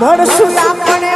સાંભળશું આપણે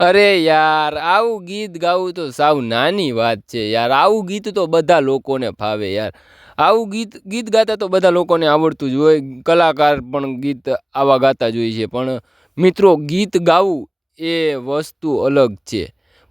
અરે યાર આવું ગીત ગાવું તો સાવ નાની વાત છે યાર. આવું ગીત તો બધા લોકોને ફાવે યાર. આવું ગીત ગીત ગાતા તો બધા લોકોને આવડતું જ હોય. કલાકાર પણ ગીત આવા ગાતા જ હોય છે. પણ મિત્રો ગીત ગાવું એ વસ્તુ અલગ છે.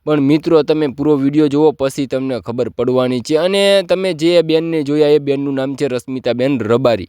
પણ મિત્રો, તમે પૂરો વીડિયો જુઓ, પછી તમને ખબર પડવાની છે. અને તમે જે બેનને જોયા, એ બેનનું નામ છે રશ્મિતાબેન રબારી.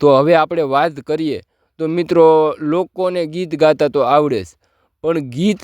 તો હવે આપણે વાત કરીએ. તો મિત્રો, લોકોને ગીત ગાતા તો આવડે જ. પણ ગીત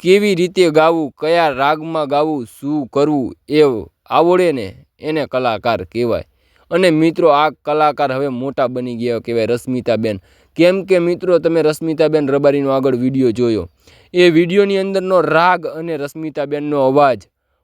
કેવી રીતે ગાવું, કયા રાગમાં ગાવું, શું કરવું, એ આવડે ને, એને કલાકાર કહેવાય. અને મિત્રો, આ કલાકાર હવે મોટા બની ગયા કહેવાય રશ્મિતાબેન. કેમ કે મિત્રો, તમે રશ્મિતાબેન રબારીનો આગળ વીડિયો જોયો. એ વિડીયોની અંદરનો રાગ અને રશ્મિતાબેનનો અવાજ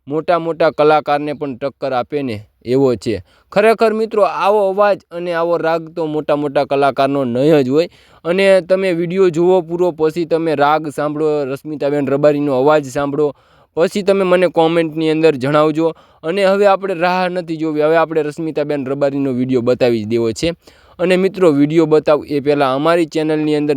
મોટા મોટા કલાકારને પણ ટક્કર આપે ને એવો છે. ખરેખર મિત્રો, આવો અવાજ અને આવો રાગ તો મોટા મોટા કલાકારનો નહીં જ હોય. અને તમે વીડિયો જુઓ પૂરો, પછી તમે રાગ સાંભળો, રશ્મિતાબેન રબારીનો અવાજ સાંભળો પછી તમે મને કોમેન્ટની અંદર જણાવજો. અને હવે આપણે રાહ નથી જોવી. હવે આપણે રશ્મિતાબેન રબારીનો વીડિયો બતાવી જ દેવો છે. અને મિત્રો, વીડિયો બતાવું એ પહેલાં અમારી ચેનલની અંદર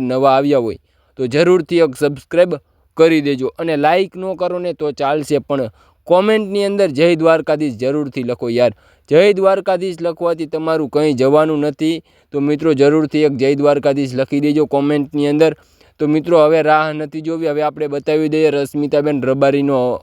નવા આવ્યા હોય, તો જરૂરથી એક સબસ્ક્રાઈબ કરી દેજો. અને લાઈક ન કરો ને તો ચાલશે પણ. કોમેન્ટની અંદર જય દ્વારકાધીશ જરૂરથી લખો યાર. જય દ્વારકાધીશ લખવાથી તમારું કંઈ જવાનું નથી. તો મિત્રો, જરૂરથી એક જય દ્વારકાધીશ લખી દેજો કોમેન્ટની અંદર. તો મિત્રો, હવે રાહ નથી જોવી. હવે આપણે બતાવી દઈએ રશ્મિતાબેન રબારીનો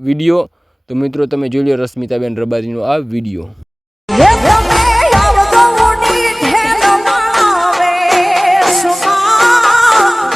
વીડિયો. તો મિત્રો, તમે જોઈ લો રશ્મિતાબેન રબારીનો આ વીડિયો.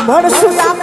મળશું